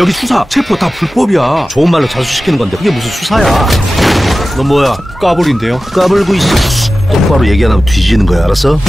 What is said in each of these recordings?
여기 수사, 체포 다 불법이야. 좋은 말로 자수시키는 건데 그게 무슨 수사야? 너 뭐야? 까불인데요. 까불고 있어. 똑바로 얘기 안 하고 뒤지는 거야, 알았어?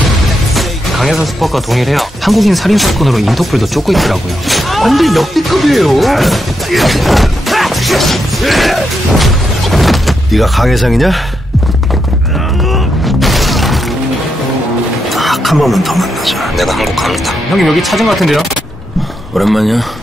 강혜사 스포과 동일해요. 한국인 살인 사건으로 인터폴도 쫓고 있더라고요. 완전 역대급이에요. 네가 강혜상이냐? 딱 한 번만 더 만나자. 내가 한국 강타. 형님 여기 찾은 것 같은데요? 오랜만이야.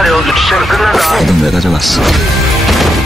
차려. 눈치채면 끝난다. 넌왜 가져갔어?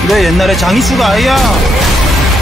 그래 옛날에 장이수가 아이야.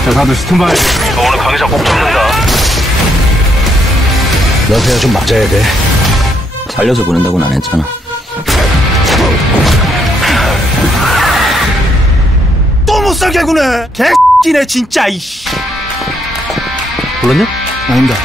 자 다들 스탠바이. 오늘 강혜상 꼭 잡는다. 너한테 좀 맞아야 돼. 살려서 보낸다고는 안 했잖아. 또 못 살게 구네. 개X네 진짜 이씨. 불렀냐? 아닙니다.